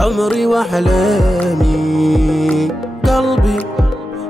عمري وأحلامي قلبي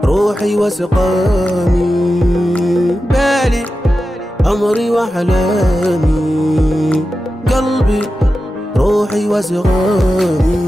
روحي وسقامي. بالي عمري وأحلامي قلبي روحي وسقامي.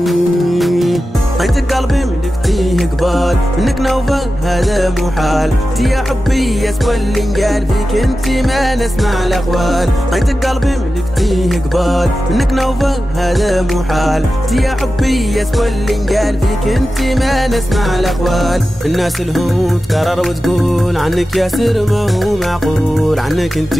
عيت قلبي منك تيه قبال. منك نوفل هذا محال تي يا حبي اسوى اللي انقال فيك انت ما نسمع الأقوال. عيت قلبي منك تيه قبال. منك نوفل هذا محال تي يا حبي اسوى اللي انقال فيك انت ما نسمع الأقوال. الناس الهم تكرر وتقول عنك يا سر ما هو معقول عنك انت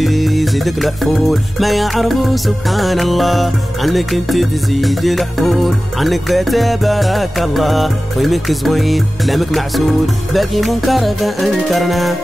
زيدك الحفول ما يعرفوا سبحان الله عنك انت تزيد الحفول عنك بيت بارك الله ويمك زوين كلامك معسول. باقي منكر فأنكرنا.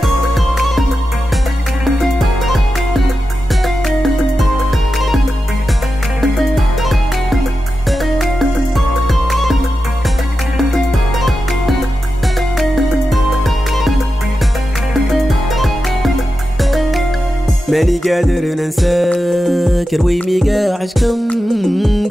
ماني قادر ننساك رويمي قاعشكم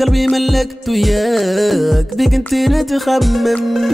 قلبي ملكت وياك. بيك انت نتخمم.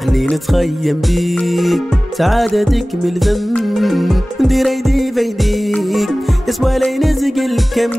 عني نتخيم بيك. سعادتك من الذم ندير ايدي فيديك يسوى لي نزق الكم.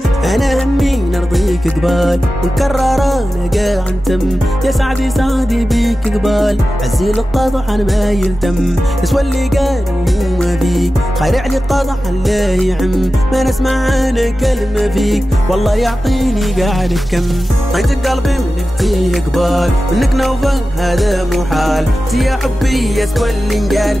أنا همي نرضيك قبال. ونكرر أنا قاع أنتم يا سعدي سعدي بيك. قبال. عزي القضح أنا ما يلتم يسوى اللي قالوا ما فيك خير علي قضح لا يعم. ما نسمع أنا كلمة فيك. والله يعطيني قاعد كم عيت قلبي منك تيه قبال منك نوفل هذا محال تي يا حبي يسوى اللي انقال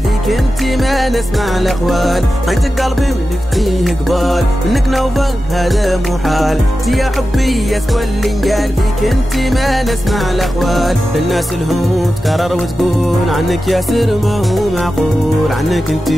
فيك. انت ما نسمع الأقوال. عيت قلبي منك تيه قبال منك نوفل هذا محال تي يا حبي يسوى اللي انقال فيك. انت ما نسمع الأقوال. الناس الهم تكرر وتقول عنك يا سر ما هو معقول. عنك انت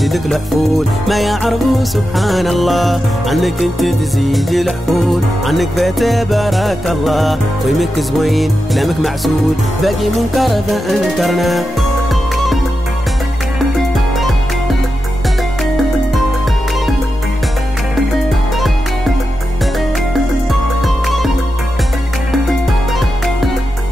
زيدك الحفول ما يعرفوا سبحان الله. عنك انت تزيد الحفول عنك بيت بارك الله. ويمك زوين كلامك معسول. باقي منكر فأنكرنا.